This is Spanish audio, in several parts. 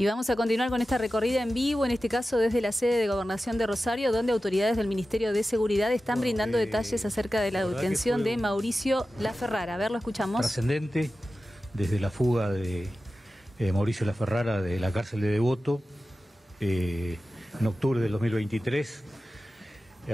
Y vamos a continuar con esta recorrida en vivo, en este caso desde la sede de Gobernación de Rosario, donde autoridades del Ministerio de Seguridad están brindando eh, detalles acerca de la detención de Mauricio Laferrara. A ver, lo escuchamos. Trascendente, desde la fuga de eh, Mauricio Laferrara de la cárcel de Devoto, eh, en octubre del 2023,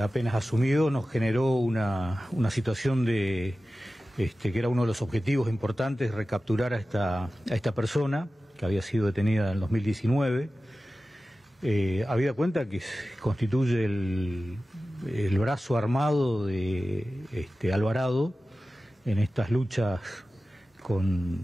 apenas asumido, nos generó una, una situación de este, que era uno de los objetivos importantes, recapturar a esta, a esta persona que había sido detenida en el 2019. Eh, habida cuenta que constituye el, brazo armado de este, Alvarado en estas luchas con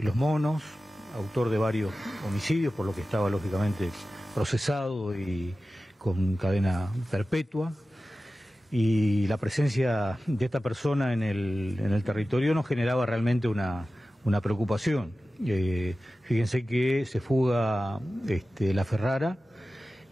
los monos, autor de varios homicidios, por lo que estaba lógicamente procesado y con cadena perpetua. Y la presencia de esta persona en el, territorio nos generaba realmente una preocupación. Eh, fíjense que se fuga este, la Ferrara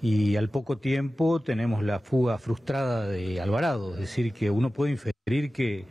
y al poco tiempo tenemos la fuga frustrada de Alvarado, es decir, que uno puede inferir que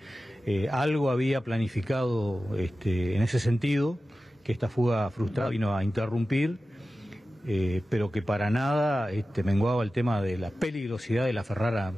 eh, algo había planificado este, en ese sentido, que esta fuga frustrada vino a interrumpir, eh, pero que para nada este, menguaba el tema de la peligrosidad de la Ferrara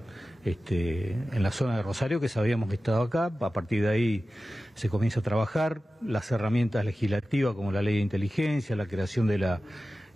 este, en la zona de Rosario, que sabíamos que estaba acá. A partir de ahí se comienza a trabajar las herramientas legislativas como la ley de inteligencia, la creación de la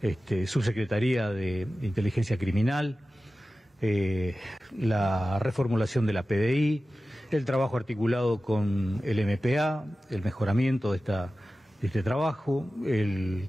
este, subsecretaría de inteligencia criminal, eh, la reformulación de la PDI, el trabajo articulado con el MPA, el mejoramiento de esta este trabajo,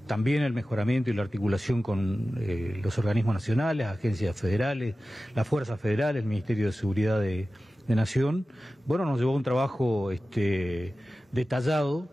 también el mejoramiento y la articulación con eh, los organismos nacionales, agencias federales, las fuerzas federales, el Ministerio de Seguridad de, Nación. Bueno, nos llevó un trabajo este, detallado,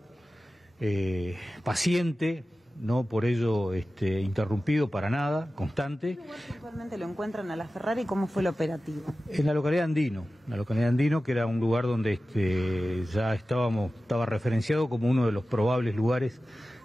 eh, paciente, no por ello este, interrumpido para nada, constante. ¿Cuándo lo encuentran a la Ferrari cómo fue el operativo? En la localidad de Andino, en la localidad de Andino, que era un lugar donde este, ya estábamos, estaba referenciado como uno de los probables lugares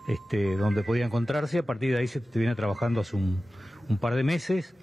este, donde podía encontrarse. A partir de ahí se viene trabajando hace un, un par de meses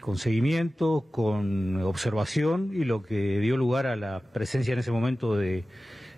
con seguimiento, con observación y lo que dio lugar a la presencia en ese momento de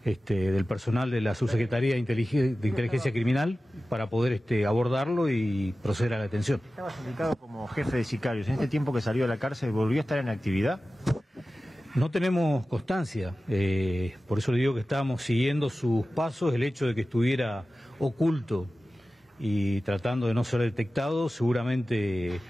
este, del personal de la Subsecretaría de, Inteligencia Criminal para poder este, abordarlo y proceder a la detención. Estaba indicado como jefe de sicarios. ¿En este tiempo que salió de la cárcel volvió a estar en actividad? No tenemos constancia, eh, por eso le digo que estábamos siguiendo sus pasos, el hecho de que estuviera oculto y tratando de no ser detectado, seguramente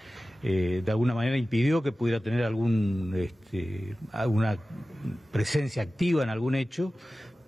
eh, de alguna manera impidió que pudiera tener algún, este, alguna presencia activa en algún hecho,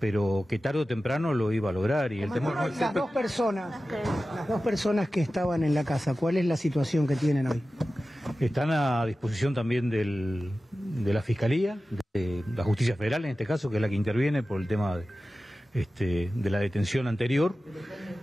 pero que tarde o temprano lo iba a lograr. Y el tema las dos personas, las dos personas que estaban en la casa, ¿cuál es la situación que tienen hoy? Están a disposición también del, de la Fiscalía, de la Justicia Federal en este caso, que es la que interviene por el tema de, este, de la detención anterior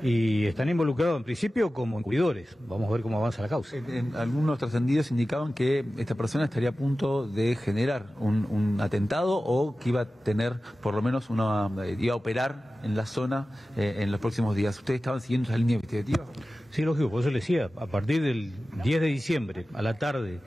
y están involucrados en principio como encubridores. Vamos a ver cómo avanza la causa. algunos trascendidos indicaban que esta persona estaría a punto de generar un, atentado o que iba a tener por lo menos una eh, iba a operar en la zona eh, en los próximos días. ¿Ustedes estaban siguiendo esa línea investigativa? Sí, lógico, por eso le decía, a partir del 10 de diciembre a la tarde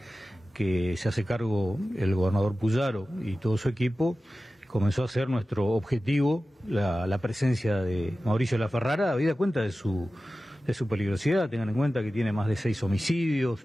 que se hace cargo el gobernador Puyaro y todo su equipo, comenzó a ser nuestro objetivo la, presencia de Mauricio Laferrara, habida cuenta de su, de su peligrosidad, tengan en cuenta que tiene más de seis homicidios,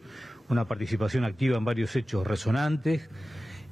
una participación activa en varios hechos resonantes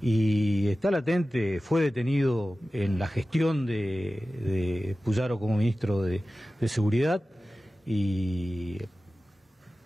y está latente, fue detenido en la gestión de, de Puyaro como ministro de, de Seguridad y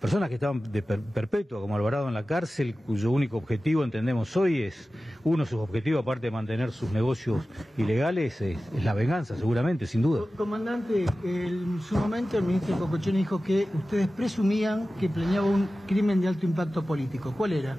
personas que estaban de perpetua, como Alvarado en la cárcel, cuyo único objetivo, entendemos hoy, es, uno de sus objetivos, aparte de mantener sus negocios ilegales, es, la venganza, seguramente, sin duda. Comandante, en su momento el ministro Cocochón dijo que ustedes presumían que planeaba un crimen de alto impacto político. ¿Cuál era?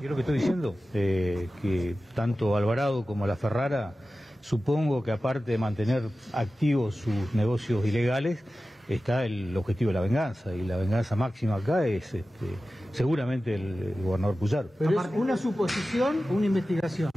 Yo lo que estoy diciendo, eh, que tanto Alvarado como la Ferrara, supongo que aparte de mantener activos sus negocios ilegales, está el objetivo de la venganza y la venganza máxima acá es este, seguramente el, gobernador Puyaro. ¿Pero es una suposición o una investigación?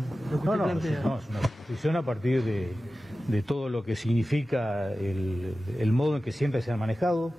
no, no, no, es una suposición a partir de, todo lo que significa el, modo en que siempre se han manejado.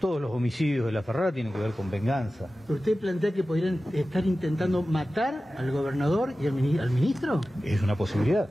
Todos los homicidios de la Ferrara tienen que ver con venganza. ¿Pero usted plantea que podrían estar intentando matar al gobernador y al, al ministro? Es una posibilidad,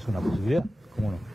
es una posibilidad, ¿cómo no?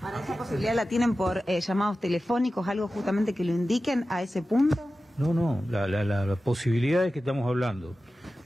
Ahora, ¿esa posibilidad la tienen por eh, llamados telefónicos, algo justamente que lo indiquen a ese punto? No, no, la, la, la, posibilidad es que estamos hablando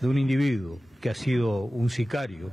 de un individuo que ha sido un sicario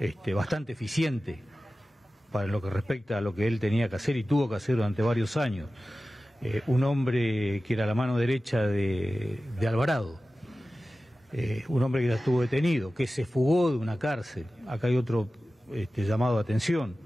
este, bastante eficiente para lo que respecta a lo que él tenía que hacer y tuvo que hacer durante varios años. Eh, un hombre que era la mano derecha de, de Alvarado, eh, un hombre que ya estuvo detenido, que se fugó de una cárcel. Acá hay otro este, llamado de atención.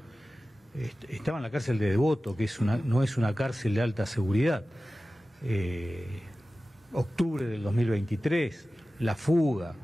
Estaba en la cárcel de Devoto, que es una, no es una cárcel de alta seguridad. Eh, octubre del 2023, la fuga,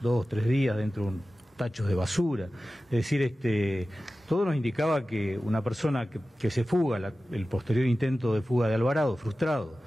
dos, tres días dentro de un tacho de basura. Es decir, este, todo nos indicaba que una persona que, se fuga, el posterior intento de fuga de Alvarado, frustrado,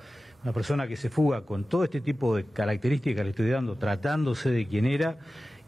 una persona que se fuga con todo este tipo de características que le estoy dando, tratándose de quién era,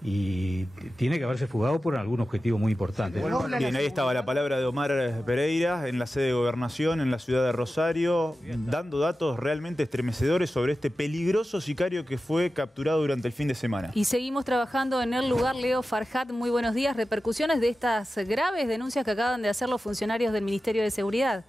y tiene que haberse fugado por algún objetivo muy importante. Bien, ahí estaba la palabra de Omar Pereira en la sede de gobernación en la ciudad de Rosario, dando datos realmente estremecedores sobre este peligroso sicario que fue capturado durante el fin de semana. Y seguimos trabajando en el lugar, Leo Farhat, muy buenos días. Repercusiones de estas graves denuncias que acaban de hacer los funcionarios del Ministerio de Seguridad.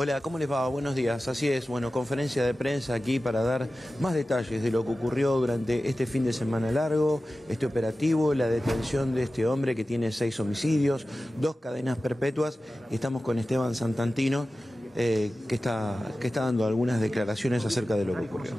Hola, ¿cómo les va? Buenos días. Así es, bueno, conferencia de prensa aquí para dar más detalles de lo que ocurrió durante este fin de semana largo, este operativo, la detención de este hombre que tiene seis homicidios, dos cadenas perpetuas. Estamos con Esteban Santantino, eh, que, está, que está dando algunas declaraciones acerca de lo que ocurrió.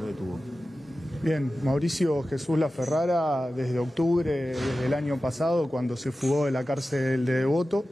Bien, Mauricio Jesús La Ferrara, desde octubre desde el año pasado, cuando se fugó de la cárcel de Devoto,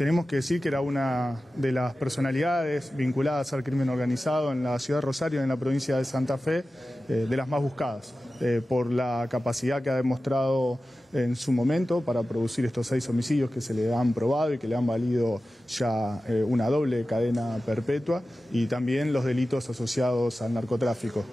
tenemos que decir que era una de las personalidades vinculadas al crimen organizado en la ciudad de Rosario, en la provincia de Santa Fe, eh, de las más buscadas, eh, por la capacidad que ha demostrado en su momento para producir estos seis homicidios que se le han probado y que le han valido ya eh, una doble cadena perpetua y también los delitos asociados al narcotráfico.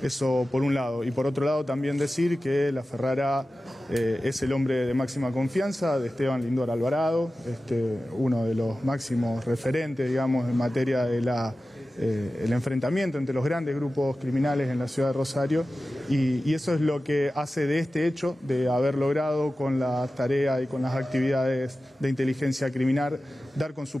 Eso por un lado. Y por otro lado también decir que la Ferrara eh, es el hombre de máxima confianza de Esteban Lindor Alvarado, este, uno de los máximos referentes, digamos, en materia de la eh, el enfrentamiento entre los grandes grupos criminales en la ciudad de Rosario y, y, eso es lo que hace de este hecho, de haber logrado con la tarea y con las actividades de inteligencia criminal dar con su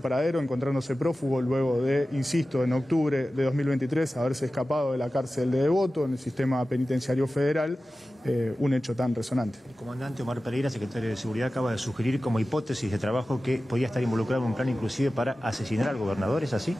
paradero, encontrándose prófugo luego de, insisto, en octubre de 2023 haberse escapado de la cárcel de Devoto en el sistema penitenciario federal, eh, un hecho tan resonante. El comandante Omar Pereira, secretario de Seguridad, acaba de sugerir como hipótesis de trabajo que podía estar involucrado en un plan inclusive para asesinar al gobernador, ¿es así?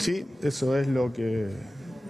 Sí, eso es lo que,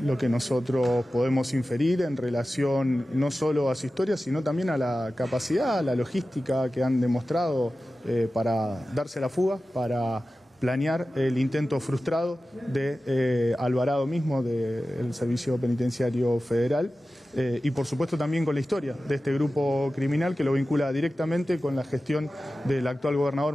lo que nosotros podemos inferir en relación no solo a su historia, sino también a la capacidad, a la logística que han demostrado eh, para darse la fuga, para planear el intento frustrado de eh, Alvarado mismo, del Servicio Penitenciario Federal. Eh, y por supuesto también con la historia de este grupo criminal que lo vincula directamente con la gestión del actual gobernador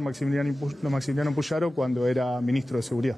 Maximiliano, Maximiliano Puyaro cuando era ministro de Seguridad.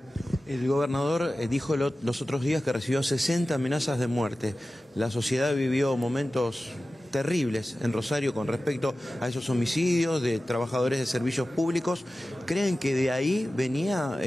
El gobernador eh, dijo lo, los otros días que recibió 60 amenazas de muerte. La sociedad vivió momentos terribles en Rosario con respecto a esos homicidios de trabajadores de servicios públicos. ¿Creen que de ahí venía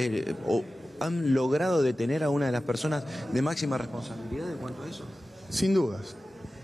o han logrado detener a una de las personas de máxima responsabilidad en cuanto a eso? Sin dudas.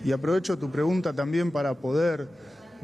Y aprovecho tu pregunta también para poder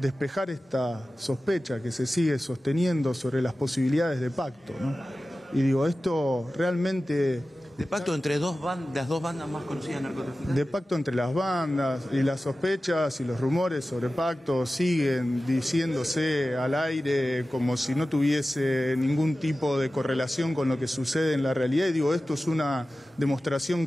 despejar esta sospecha que se sigue sosteniendo sobre las posibilidades de pacto. ¿no? Y digo, esto realmente... De pacto entre dos bandas, las dos bandas más conocidas narcotraficantes. De pacto entre las bandas y las sospechas y los rumores sobre pacto siguen diciéndose al aire como si no tuviese ningún tipo de correlación con lo que sucede en la realidad. Y digo, esto es una demostración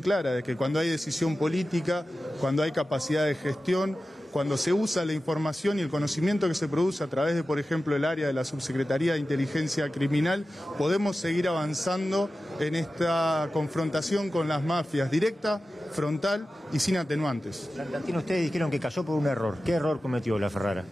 clara de que cuando hay decisión política, cuando hay capacidad de gestión, cuando se usa la información y el conocimiento que se produce a través de, por ejemplo, el área de la Subsecretaría de Inteligencia Criminal, podemos seguir avanzando en esta confrontación con las mafias directa, frontal y sin atenuantes. Santantino, ustedes dijeron que cayó por un error. ¿Qué error cometió la Ferrara?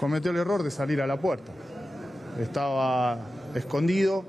Cometió el error de salir a la puerta. Estaba escondido,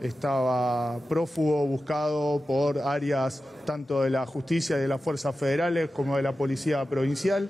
estaba prófugo, buscado por áreas tanto de la justicia y de las fuerzas federales como de la policía provincial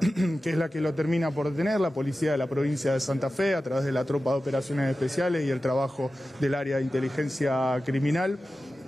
que es la que lo termina por detener, la policía de la provincia de Santa Fe, a través de la tropa de operaciones especiales y el trabajo del área de inteligencia criminal.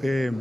Eh,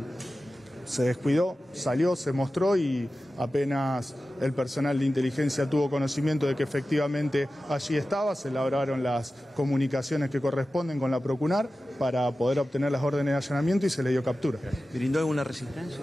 se descuidó, salió, se mostró y apenas el personal de inteligencia tuvo conocimiento de que efectivamente allí estaba, se elaboraron las comunicaciones que corresponden con la Procunar para poder obtener las órdenes de allanamiento y se le dio captura. ¿Brindó alguna resistencia?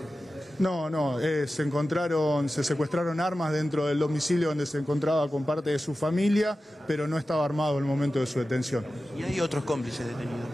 No, no, eh, se encontraron, se secuestraron armas dentro del domicilio donde se encontraba con parte de su familia, pero no estaba armado en el momento de su detención. ¿Y hay otros cómplices detenidos?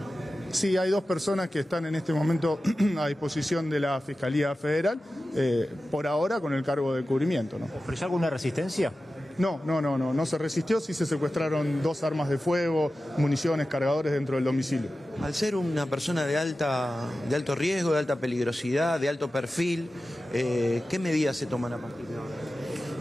Sí, hay dos personas que están en este momento a disposición de la Fiscalía Federal, eh, por ahora con el cargo de cubrimiento. ¿no? ¿Ofreció alguna resistencia? No, no, no, no, no se resistió, sí se secuestraron dos armas de fuego, municiones, cargadores dentro del domicilio. Al ser una persona de, alta, de alto riesgo, de alta peligrosidad, de alto perfil, eh, ¿qué medidas se toman a partir de ahora?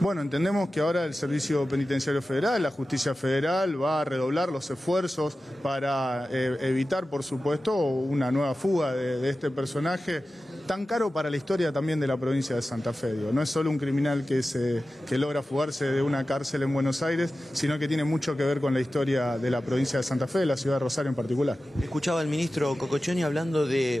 Bueno, entendemos que ahora el Servicio Penitenciario Federal, la Justicia Federal, va a redoblar los esfuerzos para eh, evitar, por supuesto, una nueva fuga de, de, este personaje tan caro para la historia también de la provincia de Santa Fe. Digo. No es solo un criminal que, se, que logra fugarse de una cárcel en Buenos Aires, sino que tiene mucho que ver con la historia de la provincia de Santa Fe, de la ciudad de Rosario en particular. Escuchaba al ministro Cocochoni hablando de,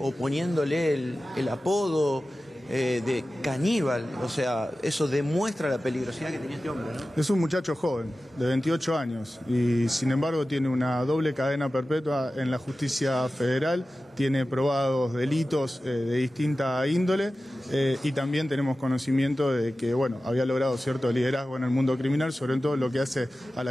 o poniéndole el, el apodo eh, de caníbal, o sea, eso demuestra la peligrosidad que tenía este hombre. ¿no? Es un muchacho joven, de 28 años, y sin embargo tiene una doble cadena perpetua en la justicia federal, tiene probados delitos eh, de distinta índole eh, y también tenemos conocimiento de que bueno, había logrado cierto liderazgo en el mundo criminal, sobre todo lo que hace a la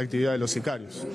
actividad de los sicarios.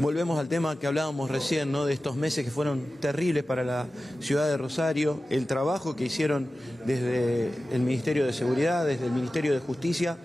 Volvemos al tema que hablábamos recién, ¿no? de estos meses que fueron terribles para la ciudad de Rosario, el trabajo que hicieron desde el Ministerio de Seguridad, desde el Ministerio de Justicia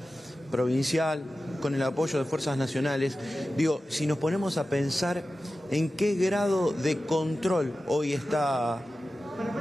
provincial, con el apoyo de fuerzas nacionales. Digo, si nos ponemos a pensar en qué grado de control hoy está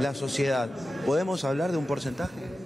la sociedad, ¿podemos hablar de un porcentaje?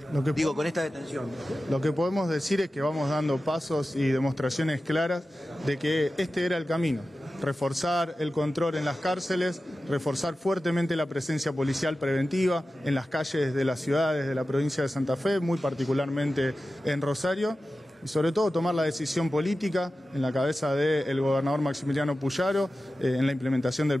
Lo que Digo, con esta detención. Lo que podemos decir es que vamos dando pasos y demostraciones claras de que este era el camino. Reforzar el control en las cárceles, reforzar fuertemente la presencia policial preventiva en las calles de las ciudades de la provincia de Santa Fe, muy particularmente en Rosario, y sobre todo tomar la decisión política en la cabeza del gobernador Maximiliano Puyaro, eh, en la implementación del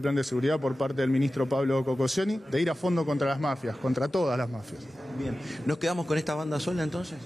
plan de seguridad por parte del ministro Pablo Cocosioni, de ir a fondo contra las mafias, contra todas las mafias. Bien, ¿nos quedamos con esta banda sola entonces?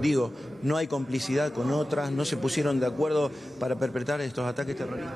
Digo, no hay complicidad con otras, no se pusieron de acuerdo para perpetrar estos ataques terroristas.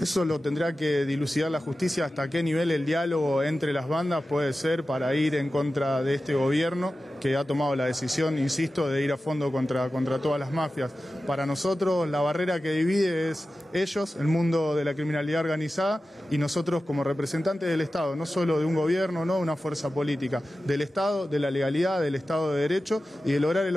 Eso lo tendrá que dilucidar la justicia hasta qué nivel el diálogo entre las bandas puede ser para ir en contra de este gobierno que ha tomado la decisión, insisto, de ir a fondo contra, contra todas las mafias. Para nosotros la barrera que divide es ellos, el mundo de la criminalidad organizada, y nosotros como representantes del Estado, no solo de un gobierno, no una fuerza política, del Estado, de la legalidad, del Estado de Derecho y de lograr el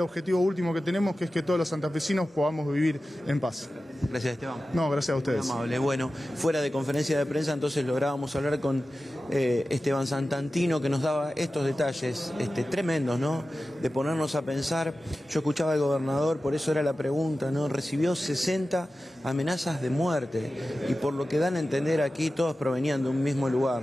objetivo último que tenemos, que es que todos los santafesinos podamos vivir en paz. Gracias, Esteban. No, gracias a ustedes. Muy amable. Bueno, fuera de conferencia de prensa, entonces lográbamos hablar con eh, Esteban Santantino, que nos daba estos detalles este, tremendos, ¿no? De ponernos a pensar. Yo escuchaba al gobernador, por eso era la pregunta, ¿no? Recibió 60 amenazas de muerte y por lo que dan a entender aquí, todos provenían de un mismo lugar,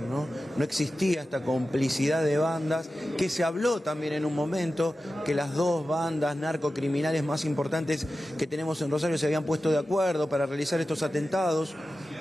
¿no? No existía esta complicidad de bandas, que se habló también en un momento que las dos bandas narcocriminales más importantes que tenemos en Rosario se habían puesto de acuerdo para realizar estos atentados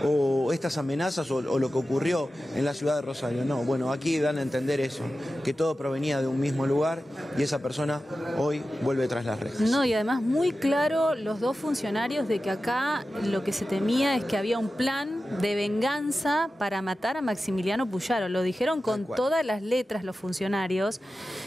o estas amenazas o, o, lo que ocurrió en la ciudad de Rosario. No, bueno, aquí dan a entender eso, que todo provenía de un mismo lugar y esa persona hoy vuelve tras las rejas. No, y además muy claro los dos funcionarios de que acá lo que se temía es que había un plan de venganza para matar a Maximiliano Puyaro. Lo dijeron con todas las letras los funcionarios.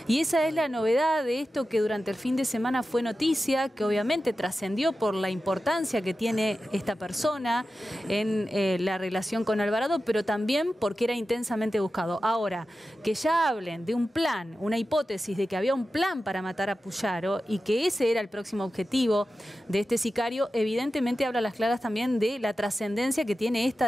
Y esa es la novedad de esto que durante el fin de semana fue noticia, que obviamente trascendió por la importancia que tiene esta persona en eh, la relación con Alvarado, pero también porque era intensamente buscado. Ahora, que ya hablen de un plan, una hipótesis de que había un plan para matar a Puyaro y que ese era el próximo objetivo de este sicario, evidentemente habla a las claras también de la trascendencia que tiene esta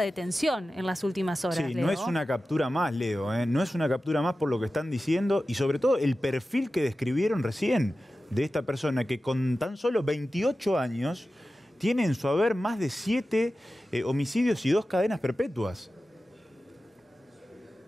detención en las últimas horas. Sí, Leo. no es una captura más, Leo, ¿eh? no es una captura más por lo que están diciendo y sobre todo el perfil que describieron recién de esta persona que con tan solo 28 años tiene en su haber más de 7 eh, homicidios y dos cadenas perpetuas.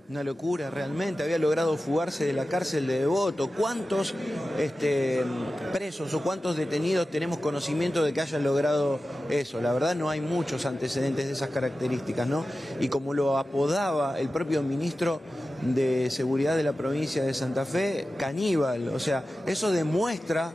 Una locura realmente, había logrado fugarse de la cárcel de Devoto. ¿Cuántos este, presos o cuántos detenidos tenemos conocimiento de que hayan logrado eso? La verdad no hay muchos antecedentes de esas características, ¿no? Y como lo apodaba el propio ministro de seguridad de la provincia de Santa Fe caníbal. O sea, eso demuestra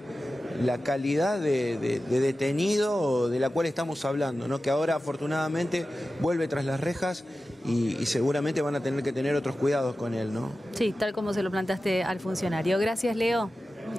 la calidad de, de- de detenido de la cual estamos hablando, ¿no? que ahora afortunadamente vuelve tras las rejas y, y seguramente van a tener que tener otros cuidados con él. ¿no? Sí, tal como se lo planteaste al funcionario. Gracias, Leo.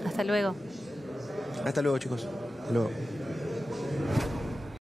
Hasta luego. Hasta luego chicos. Hasta luego.